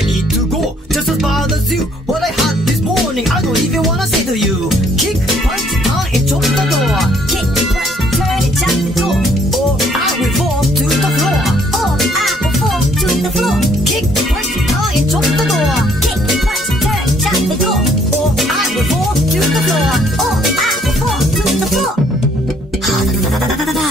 I need to go, just as bad as you. What I had this morning, I don't even wanna say to you. Kick, punch, turn, and chop the door. Kick, punch, turn, and chop the door. Or I will fall to the floor. Or I will fall to the floor. Kick, punch, turn, and chop the door. Kick, punch, turn, chop the door. Or I will fall to the floor. Or I will fall to the floor.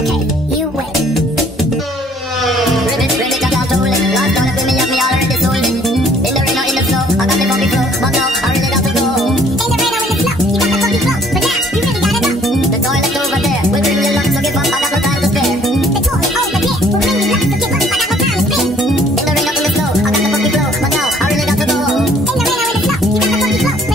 okay, you wait. I can't hold it. Lost all the. In the rain or in the snow, I got the funky flow,